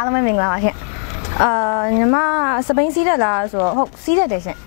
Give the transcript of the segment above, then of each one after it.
အားလုံးပဲမင်္ဂလာပါရှင်အာညီမစပိန်စီးတက်လားဆိုတော့ဟုတ်စီးတက်တယ်ရှင်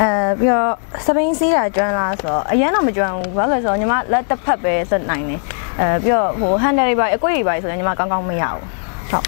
အဲပြီးတော့စပိန်စီးတာကျွမ်းလားဆိုတော့အရင်တော့မကျွမ်းဘူးဘာလို့လဲဆိုတော့ညီမလက်တစ်ဖက်ပဲစက်နိုင်တယ်အဲပြီးတော့ဟိုဟန်တယ်တွေပါအကွေတွေပါဆိုတော့ညီမကောင်းကောင်းမရဘူးဟုတ်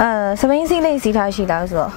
အဲစပိန်စီးလေးစီးထားရှိလားဆိုတော့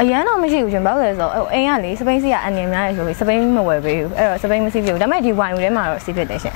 အရန်တော့မရှိဘူးရှင်ဘာလို့လဲဆိုတော့ဟိုအိမ်ကလေစပိန်စီးကအန်နေများရဆိုပြီးစပိန်မဝယ်ပေးဘူးအဲ့တော့စပိန်မစီးပြဘူးဒါပေမဲ့ဒီဝိုင်ယူထဲမှာတော့စီးဖြစ်တယ်ရှင်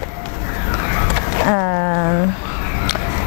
အမ်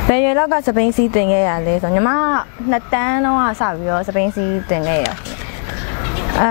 ဘယ် ရွယ်လောက်ကစပိန်စီးတင်ခဲ့ရလဲဆိုတော့ညီမနှစ်တန်းတော့စပြီးတော့စပိန်စီးတင်ခဲ့ရအဲ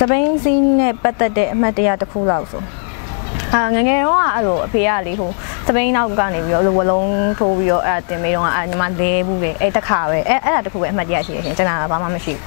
စပိန်စီးနဲ့ပတ်သက်တဲ့အမှတ်တရတစ်ခုလောက်ဆိုအာငငယ်တော့အဲ့လိုအဖေကလေဟိုစပိန်နောက်ကနေပြီးတော့လိုဝလုံးထိုးပြီးတော့အဲ့တင်မေးတော့အဲ့ညီမလဲဘူးလေအဲ့တခါပဲအဲ့အဲ့ဒါတစ်ခုပဲအမှတ်တရရှိရရှင်ကျွန်တော်ဘာမှမရှိဘူး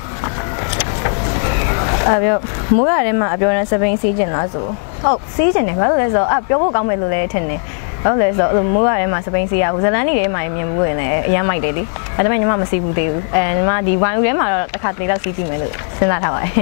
အဲ့ပြောမိုးရထဲမှာအပြောနဲ့စပိန်စီးကျင်လားဆိုဟုတ်စီးကျင်တယ်ဘာလို့လဲဆိုတော့အပြောဖို့ကောင်းမယ်လို့လည်းထင်တယ် ဘာလို့လဲဆိုတော့မိုးရထဲမှာစပိန်စီးရဟိုဇလန်နေထဲမှာမြင်မှုရင်လည်းအရင်မိုက်တယ်လေဒါပေမဲ့ညီမမစီးဘူးသေးဘူးအဲညီမဒီဝိုင်ယူထဲမှာတော့တစ်ခါတလေတော့စီးကြည့်မယ်လို့စဉ်းစားထားပါတယ်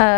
အဲ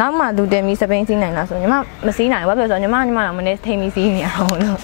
နောက်မှလူတင်ပြီးစပိန်စီးနိုင်လားဆိုညီမမစီးနိုင်ဘူးဘာလို့လဲဆိုတော့ညီမညီမတော့မနေ့ထိန်ပြီးစီးနေအောင်လို့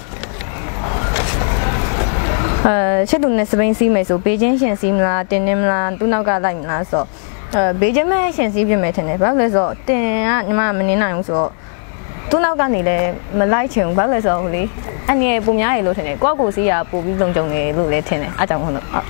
အဲချစ်သူနဲ့စပိန်စီးမယ်ဆိုဘေကျင်းရှင်စီးမလားတင်နေမလားသူ့နောက်ကလိုက်မလားဆိုတော့အဲဘေကျင်းမဲ့ရှင်စီးပြင်မယ်ထင်တယ်ဘာလို့လဲဆိုတော့တင်ကညီမမနေနိုင်ဘူးဆိုတော့ သူ့နောက်ကနေလည်းမလိုက်ချင်ဘူးဘာလို့လဲဆိုတော့ဟိုလေအငယ်ပုံများရလို့ထင်တယ်ကိုယ့်ကိုယ်စီးရပို့ပြီးလုံကြုံတယ်လို့လည်းထင်တယ်အားကြောင့်မဟုတ်လို့ဟုတ်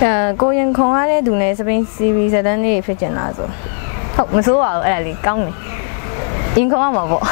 အဲကိုရင်ခုံရတဲ့သူနဲ့စပိန်စီဗီဇက်တန်းလေးဖြစ်ကျင်လားဆိုဟုတ်မဆိုးပါဘူးအဲ့ဒါလေးကောင်းတယ်ရင်ခုံရမှာပေါ့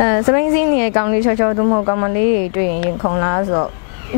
အဲစပိန်စီနေကောင်းလေးချောချောသူမဟုတ်ကောင်းမလေးတွေ့ရင်ရင်ခုံလားဆိုတော့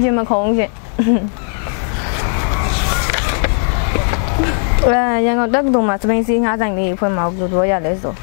ရင်မခုံချင်း အဲရန်ကုန်တက္ကသိုလ်မှာစပိန်စီငါးဆိုင်လေးဖွင့်မှာဘယ်လိုပြောရလဲဆို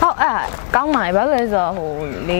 ဟုတ်အဲ့ကောင်းပါလေဘာလို့လဲဆိုတော့ဟိုလေ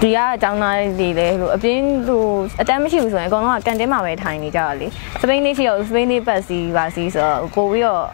ဒီကအကြောင်းသားတွေလေဟိုအပြင်းဟိုအတန်းမရှိဘူးဆိုရင်အကောင်လုံးကကန်တင်းမှာပဲထိုင်နေကြတာလေစပိန်လေးရှိတော့စပိန်လေးပတ်စီပါစီဆိုတော့ပို့ပြီးတော့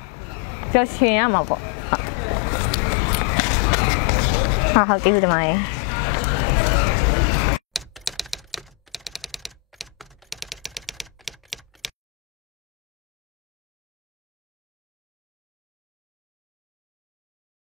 ပျော်ရွှင်ရမှာပေါ့ဟုတ်ဟုတ်ကဲ့ဒီမှာ